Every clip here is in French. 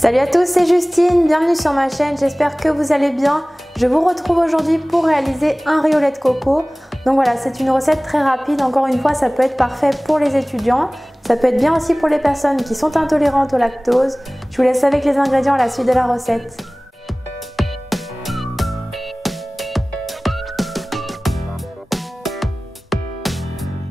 Salut à tous, c'est Justine, bienvenue sur ma chaîne, j'espère que vous allez bien. Je vous retrouve aujourd'hui pour réaliser un riolet de coco. Donc voilà, c'est une recette très rapide, encore une fois ça peut être parfait pour les étudiants, ça peut être bien aussi pour les personnes qui sont intolérantes au lactose. Je vous laisse avec les ingrédients à la suite de la recette.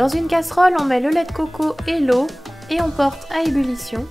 Dans une casserole, on met le lait de coco et l'eau et on porte à ébullition.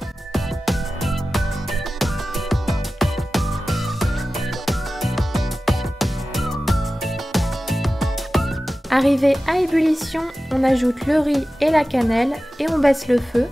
Arrivé à ébullition, on ajoute le riz et la cannelle et on baisse le feu.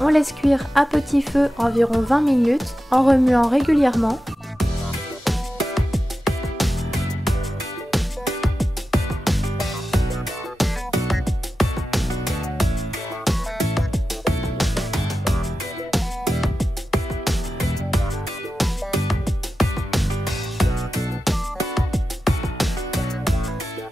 On laisse cuire à petit feu environ 20 minutes en remuant régulièrement.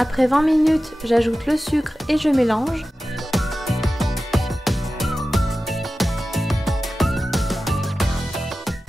Après 20 minutes, j'ajoute le sucre et je mélange.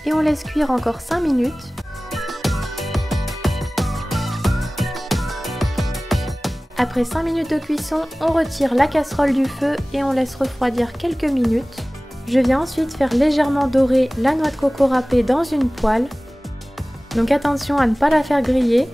Et on laisse cuire encore 5 minutes. Après 5 minutes de cuisson, on retire la casserole du feu et on laisse refroidir quelques minutes. Je viens ensuite faire légèrement dorer la noix de coco râpée dans une poêle. Donc attention à ne pas la faire griller.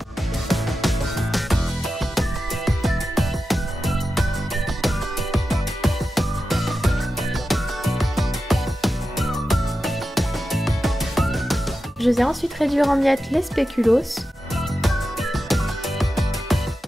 Je viens ensuite réduire en miettes les spéculoos.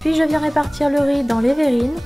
Puis je viens répartir le riz dans les verrines.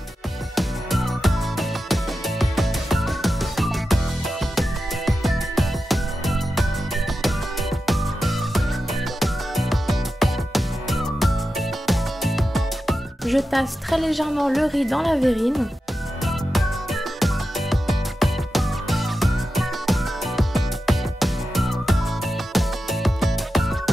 Je tasse très légèrement le riz dans la verrine.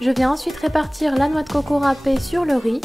Je viens ensuite répartir la noix de coco râpée sur le riz.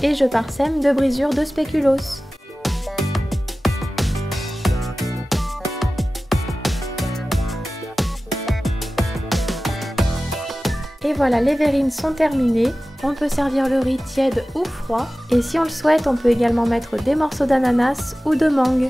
Et je parsème de brisures de spéculoos. Et voilà, les verrines sont terminées. On peut servir le riz tiède ou froid. Et si on le souhaite, on peut également mettre des morceaux d'ananas ou de mangue.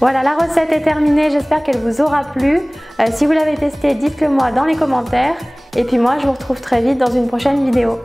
Voilà, la recette est terminée, j'espère qu'elle vous aura plu. Euh, si vous l'avez testée, dites-le moi dans les commentaires. Et puis moi, je vous retrouve très vite dans une prochaine vidéo.